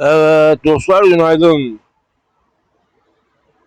Evet dostlar günaydın.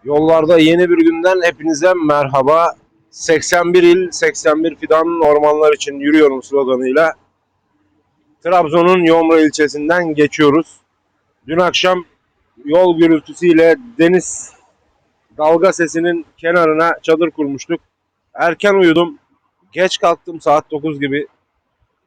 Yollarda yeni bir günden hepinize merhaba. 81 il, 81 fidan ormanlar için yürüyorum sloganıyla. Trabzon'un Yomra ilçesinden geçiyoruz. Dün akşam yol gürültüsüyle deniz dalga sesinin kenarına çadır kurmuştuk. Erken uyudum. Geç kalktım saat 9 gibi.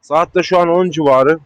Saat de şu an 10 civarı.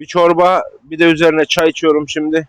Bir çorba bir de üzerine çay içiyorum şimdi.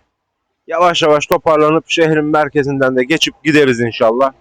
Yavaş yavaş toparlanıp şehrin merkezinden de geçip gideriz inşallah.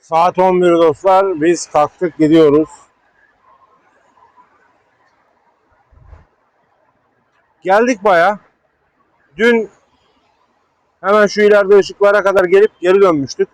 Saat 11 dostlar. Biz kalktık gidiyoruz. Geldik baya. Dün hemen şu ileride ışıklara kadar gelip geri dönmüştük.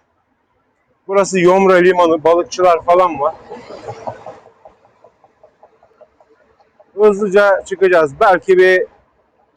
Burası Yomra Limanı, balıkçılar falan var. Hızlıca çıkacağız. Belki bir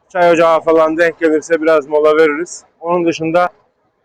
çay ocağı falan denk gelirse biraz mola veririz. Onun dışında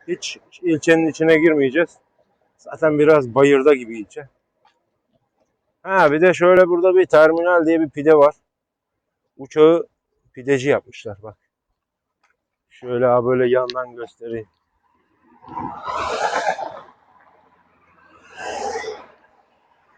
hiç ilçenin içine girmeyeceğiz. Zaten biraz bayırda gibi ilçe. Ha bir de şöyle burada bir terminal diye bir pide var. Uçağı pideci yapmışlar bak. Şöyle ha böyle yandan göstereyim.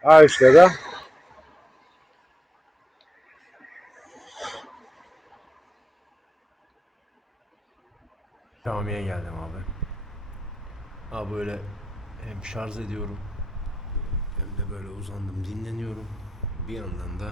Ha işte de Camiye geldim abi. Ha böyle hem şarj ediyorum hem de böyle uzandım dinleniyorum. Bir yandan da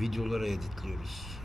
videoları editliyoruz.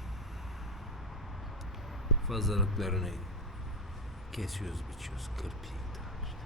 Fazlalıklarını kesiyoruz, biçiyoruz, kırpıyı işte.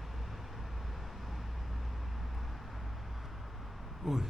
Oy,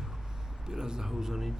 biraz daha uzanayım.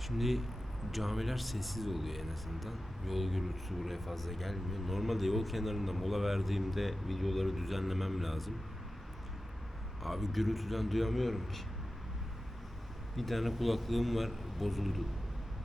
Şimdi camiler sessiz oluyor en azından. Yol gürültüsü buraya fazla gelmiyor. Normalde yol kenarında mola verdiğimde videoları düzenlemem lazım. Abi gürültüden duyamıyorum ki. Bir tane kulaklığım var bozuldu.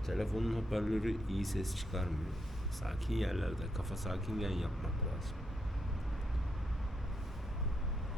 Telefonun hoparlörü iyi ses çıkarmıyor. Sakin yerlerde kafa sakinken yapmak lazım.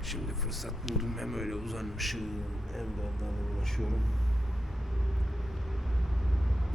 Şimdi fırsat buldum hem öyle uzanmışım hem de ondan uğraşıyorum.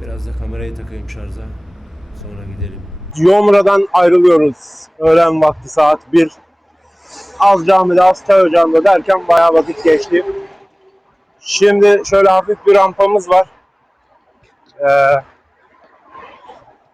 Biraz da kamerayı takayım şarja. Sonra gidelim. Yomra'dan ayrılıyoruz. Öğlen vakti saat 1. Az camide, az çay ocağında derken bayağı vakit geçti. Şimdi şöyle hafif bir rampamız var. Ee,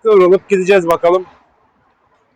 kıvrılıp gideceğiz bakalım.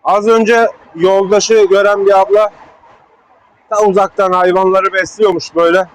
Az önce yoldaşı gören bir abla ta uzaktan hayvanları besliyormuş böyle.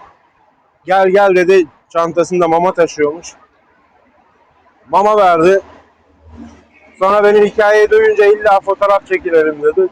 Gel gel dedi çantasında mama taşıyormuş. Mama verdi. Sonra benim hikayeyi duyunca illa fotoğraf çekilelim dedi.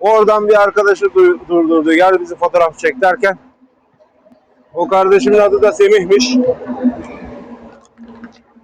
Oradan bir arkadaşı du- durdurdu. Gel bizi fotoğraf çek derken. O kardeşimin adı da Semih'miş.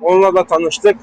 Onunla da tanıştık.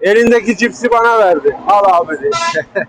Elindeki cipsi bana verdi. Al abi dedi.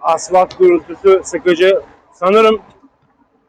Asfalt gürültüsü sıkıcı. Sanırım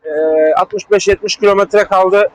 eee, 65-70 kilometre kaldı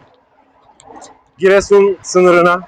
Giresun sınırına.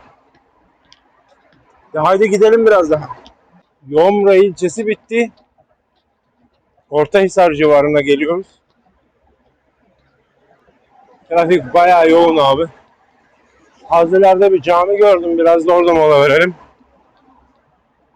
Ya haydi gidelim biraz daha. Yomra ilçesi bitti. Ortahisar civarına geliyoruz. Trafik bayağı yoğun abi. Hazırlarda bir cami gördüm. Biraz da orada mola verelim.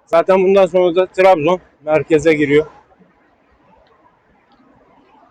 Zaten bundan sonra da Trabzon merkeze giriyor.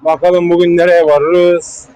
Bakalım bugün nereye varırız.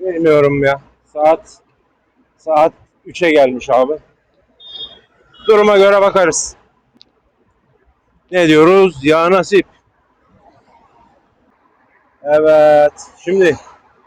Bilmiyorum ya. Saat saat 3'e gelmiş abi. Duruma göre bakarız. Ne diyoruz? Ya nasip. Evet. Şimdi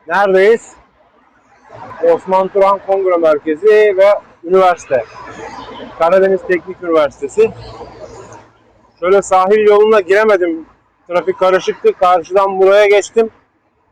neredeyiz? Osman Turan Kongre Merkezi ve üniversite. Karadeniz Teknik Üniversitesi. Şöyle sahil yoluna giremedim. Trafik karışıktı. Karşıdan buraya geçtim.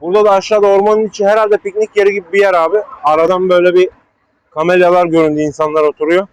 Burada da aşağıda ormanın içi herhalde piknik yeri gibi bir yer abi. Aradan böyle bir kamelyalar göründü. insanlar oturuyor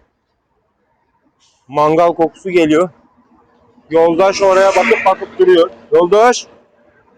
mangal kokusu geliyor. Yoldaş oraya bakıp bakıp duruyor. Yoldaş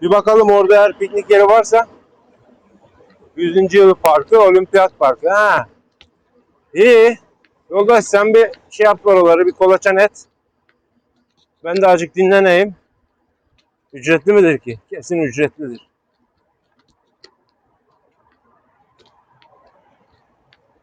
bir bakalım orada eğer piknik yeri varsa 100. yılı parkı, olimpiyat parkı. Ha. İyi. Yoldaş sen bir şey yap oraları, bir kolaçan et. Ben de azıcık dinleneyim. Ücretli midir ki? Kesin ücretlidir.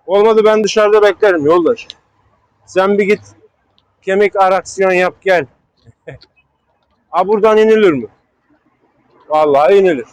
Olmadı ben dışarıda beklerim yoldaş. Sen bir git kemik araksiyon yap gel. Ha buradan inilir mi? Vallahi inilir.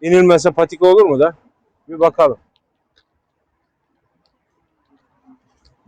İnilmese patika olur mu da? Bir bakalım.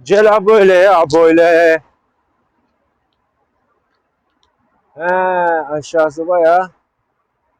Cela böyle ya böyle. He aşağısı bayağı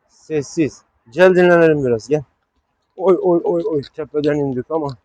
sessiz. Gel dinlenelim biraz gel. Oy oy oy oy tepeden indik ama.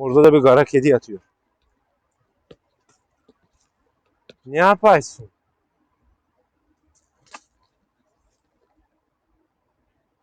Orada da bir kara kedi yatıyor. Ne yaparsın?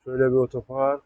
Şöyle bir otopark.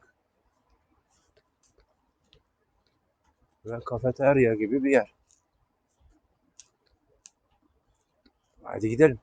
Ve kafeterya gibi bir yer. Hadi gidelim.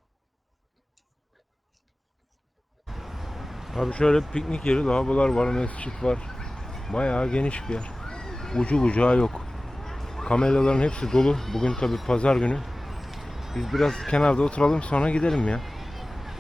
Abi şöyle piknik yeri, lavabolar var, mescit var. Bayağı geniş bir yer. Ucu bucağı yok. Kameraların hepsi dolu. Bugün tabi pazar günü. Biz biraz kenarda oturalım sonra gidelim ya.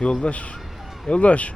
Yoldaş. Yoldaş.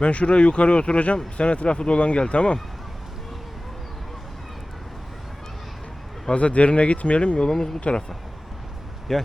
Ben şuraya yukarı oturacağım. Sen etrafı dolan gel tamam. Fazla derine gitmeyelim. Yolumuz bu tarafa. Gel.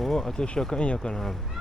Oo ateş yakan yakan abi.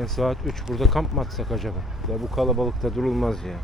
Ben saat 3 burada kamp mı atsak acaba? Ya bu kalabalıkta durulmaz ya.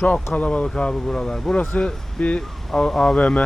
Çok kalabalık abi buralar. Burası bir AVM.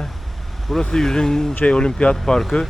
Burası 100. şey Olimpiyat Parkı.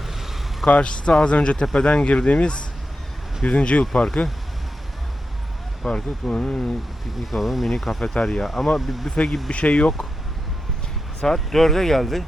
Karşısı az önce tepeden girdiğimiz 100. yıl parkı. Parkı bunun piknik alanı mini kafeterya. Ama bir büfe gibi bir şey yok. Saat 4'e geldi.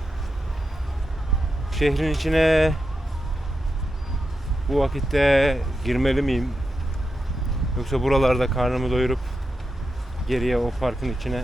Şehrin içine bu vakitte girmeli miyim? Yoksa buralarda karnımı doyurup geriye o parkın içine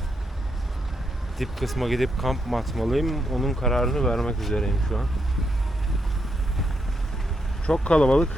dip kısma gidip kamp mı atmalıyım? Onun kararını vermek üzereyim şu an. Çok kalabalık.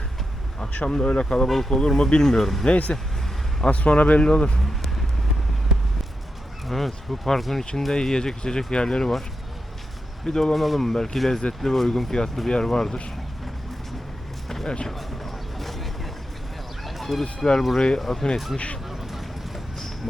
Akşam da öyle kalabalık olur mu bilmiyorum. Neyse. Az sonra belli olur. Evet bu parkın içinde yiyecek içecek yerleri var. Bir dolanalım belki lezzetli ve uygun fiyatlı bir yer vardır. Gerçekten. Turistler burayı akın etmiş.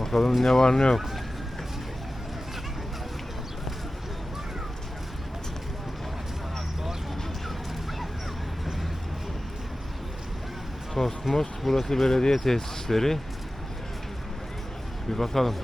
Bakalım ne var ne yok. Kosmos burası belediye tesisleri. Bir bakalım.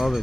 Abi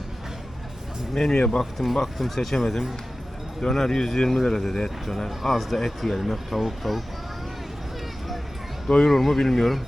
menüye baktım baktım seçemedim. Döner 120 lira dedi et döner. Az da et yiyelim hep tavuk tavuk. Doyurur mu bilmiyorum.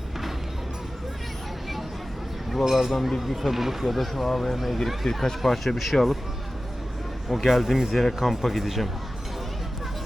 Buralardan bir büfe bulup ya da şu AVM'ye girip birkaç parça bir şey alıp o geldiğimiz yere kampa gideceğim.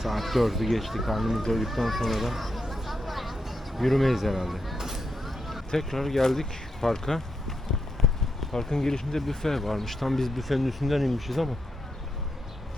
Saat 4'ü geçti. Karnımız doyduktan sonra da yürümeyiz herhalde. Tekrar geldik parka. Parkın girişinde büfe varmış. Tam biz büfenin üstünden inmişiz ama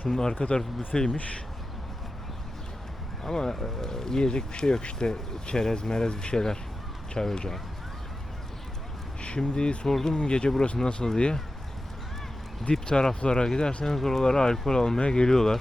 şunun arka tarafı büfeymiş. Ama e, yiyecek bir şey yok işte çerez merez bir şeyler çay ocağı. Şimdi sordum gece burası nasıl diye. Dip taraflara giderseniz oralara alkol almaya geliyorlar.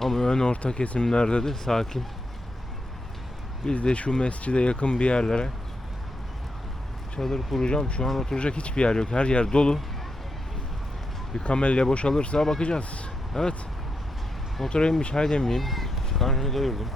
Ama ön orta kesimlerde de sakin. Biz de şu mescide yakın bir yerlere çadır kuracağım. Şu an oturacak hiçbir yer yok. Her yer dolu. Bir kamelya boşalırsa bakacağız. Evet. Motora inmiş hay demleyeyim. Karnımı doyurdum.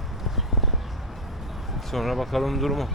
Sonra bakalım durumu.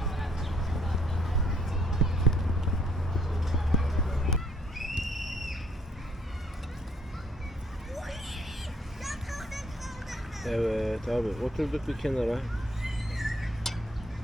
Evet abi oturduk bir kenara.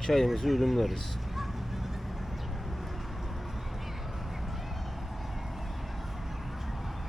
Çayımızı yudumlarız.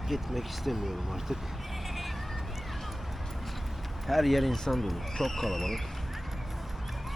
Gitmek istemiyorum artık. Her yer insan dolu. Çok kalabalık.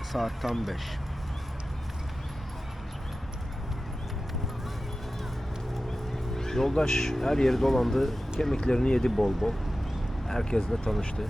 Saat tam 5. Yoldaş her yeri dolandı. Kemiklerini yedi bol bol. Herkesle tanıştı.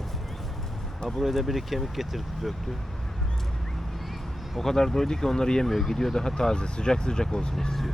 Ha buraya da biri kemik getirdi döktü. O kadar doydu ki onları yemiyor. Gidiyor daha taze, sıcak sıcak olsun istiyor.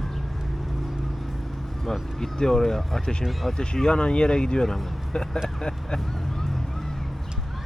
Bak gitti oraya ateşin ateşi yanan yere gidiyor ama.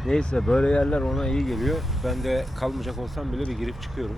Neyse böyle yerler ona iyi geliyor. Ben de kalmayacak olsam bile bir girip çıkıyorum.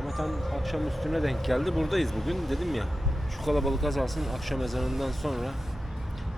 Ama tam akşam üstüne denk geldi. Buradayız bugün. Dedim ya şu kalabalık azalsın akşam ezanından sonra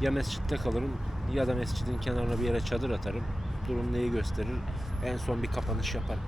ya mescitte kalırım ya da mescidin kenarına bir yere çadır atarım. Durum neyi gösterir. En son bir kapanış yaparım.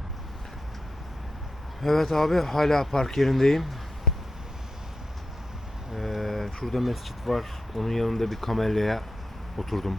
Evet abi hala park yerindeyim. Ee, şurada mescit var. Onun yanında bir kamelyaya oturdum.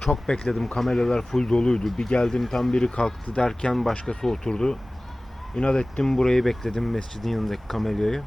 Çok bekledim. Kamelyalar full doluydu. Bir geldim tam biri kalktı derken başkası oturdu. İnat ettim burayı bekledim mescidin yanındaki kamelyayı.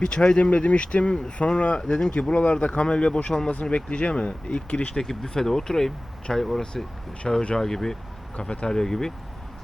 Bir çay demledim içtim. Sonra dedim ki buralarda kamelya boşalmasını bekleyeceğim mi? İlk girişteki büfede oturayım. Çay orası çay ocağı gibi, kafeterya gibi.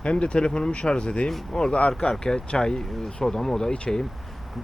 Hem de telefonumu şarj edeyim. Orada arka arkaya çay, soda, moda içeyim.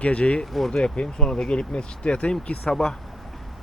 Geceyi orada yapayım. Sonra da gelip mescitte yatayım ki sabah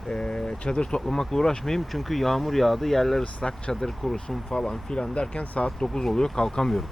e, çadır toplamakla uğraşmayayım. Çünkü yağmur yağdı, yerler ıslak, çadır kurusun falan filan derken saat 9 oluyor kalkamıyorum.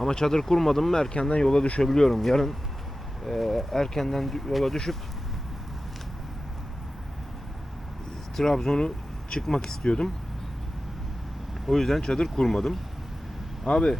Ama çadır kurmadım mı erkenden yola düşebiliyorum. Yarın e, erkenden yola düşüp Trabzon'u çıkmak istiyordum. O yüzden çadır kurmadım. Abi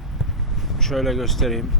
şöyle göstereyim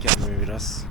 kendimi biraz.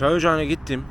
Çay ocağına gittim.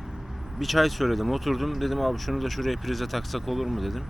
Bir çay söyledim, oturdum. Dedim abi şunu da şuraya prize taksak olur mu dedim.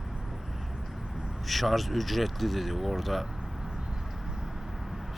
Şarj ücretli dedi orada.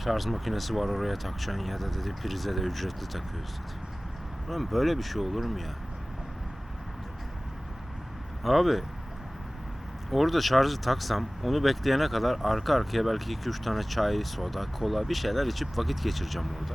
Şarj makinesi var oraya takacaksın ya da dedi prize de ücretli takıyoruz dedi. Lan böyle bir şey olur mu ya? Abi orada şarjı taksam onu bekleyene kadar arka arkaya belki 2-3 tane çay, soda, kola bir şeyler içip vakit geçireceğim orada.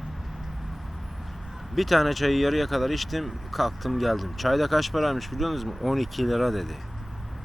Bir tane çayı yarıya kadar içtim, kalktım geldim. Çayda kaç paraymış biliyor musunuz? 12 lira dedi.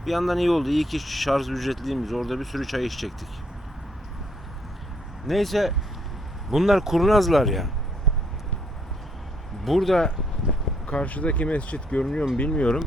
Bir yandan iyi oldu. İyi ki şarj ücretliymiş. Orada bir sürü çay içecektik. Neyse bunlar kurnazlar ya. Burada karşıdaki mescit görünüyor mu bilmiyorum.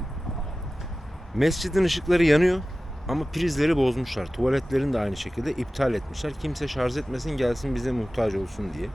Mescidin ışıkları yanıyor ama prizleri bozmuşlar. Tuvaletlerini de aynı şekilde iptal etmişler. Kimse şarj etmesin gelsin bize muhtaç olsun diye.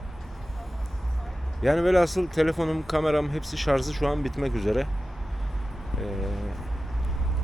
Yani velhasıl telefonum, kameram hepsi şarjı şu an bitmek üzere. Ee,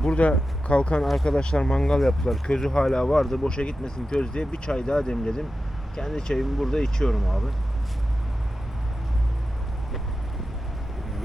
burada kalkan arkadaşlar mangal yaptılar. Közü hala vardı. Boşa gitmesin köz diye bir çay daha demledim. Kendi çayımı burada içiyorum abi.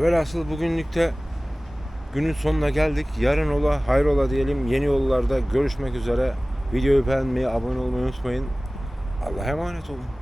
Velhasıl bugünlükte günün sonuna geldik. Yarın ola hayrola diyelim. Yeni yollarda görüşmek üzere. Videoyu beğenmeyi, abone olmayı unutmayın. Allah'a emanet olun.